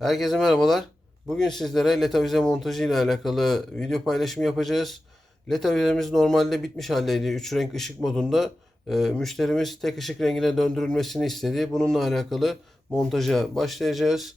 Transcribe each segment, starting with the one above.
Herkese merhabalar. Bugün sizlere led avize montajı ile alakalı video paylaşımı yapacağız. Led avizemiz normalde bitmiş haldeydi. 3 renk ışık modunda. Ee, müşterimiz tek ışık rengine döndürülmesini istedi. Bununla alakalı montaja başlayacağız.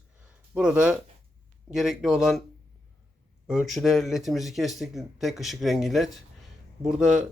Burada gerekli olan ölçüde ledimizi kestik. Tek ışık rengi led. Burada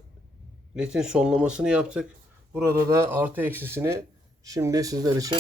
ledin sonlamasını yaptık. Burada da artı eksisini şimdi sizler için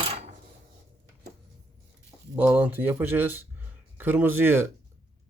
bağlantı yapacağız. Kırmızıyı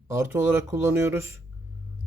artı olarak kullanıyoruz.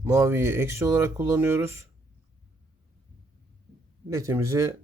Maviyi eksi olarak kullanıyoruz. Ledimizi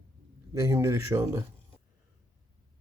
lehimledik şu anda.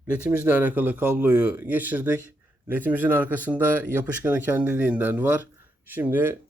Ledimizle alakalı kabloyu geçirdik. Ledimizin arkasında yapışkanı kendiliğinden var. Şimdi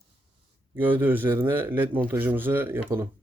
gövde üzerine led montajımızı yapalım.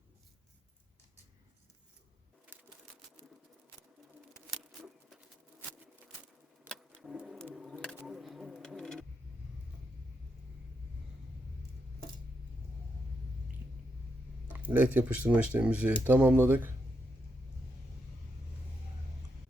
Led yapıştırma işlemimizi tamamladık.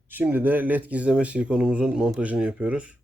Şimdi de led gizleme silikonumuzun montajını yapıyoruz.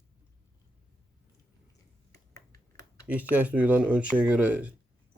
İhtiyaç duyulan ölçüye göre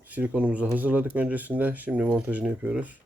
silikonumuzu hazırladık öncesinde. Şimdi montajını yapıyoruz.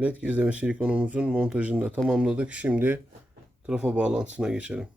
Led gizleme silikonumuzun montajını da tamamladık. Şimdi trafo bağlantısına geçelim.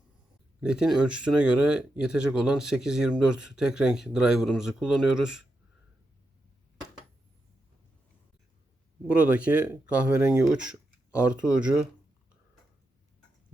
LED'in ölçüsüne göre yetecek olan 824 tek renk driver'ımızı kullanıyoruz. Buradaki kahverengi uç artı ucu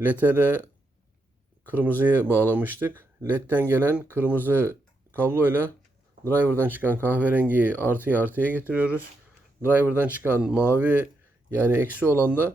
LED'e kırmızıyı bağlamıştık. LED'den gelen kırmızı kabloyla driver'dan çıkan kahverengiyi artıya artıya getiriyoruz. Driver'dan çıkan mavi yani eksi olan da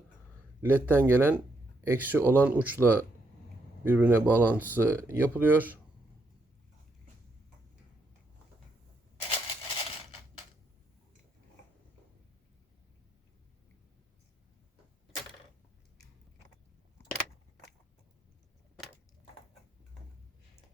ledden gelen eksi olan uçla birbirine bağlantısı yapılıyor.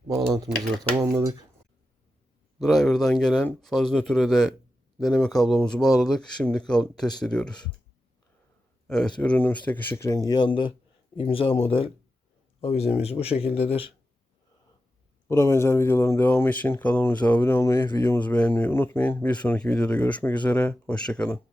Bağlantımızı da tamamladık. Driver'dan gelen faz nötre de deneme kablomuzu bağladık. Şimdi test ediyoruz. Evet ürünümüz tek ışık rengi yandı. İmza model avizemiz bu şekildedir. Buna benzer videoların devamı için kanalımıza abone olmayı, videomuzu beğenmeyi unutmayın. Bir sonraki videoda görüşmek üzere. Hoşçakalın.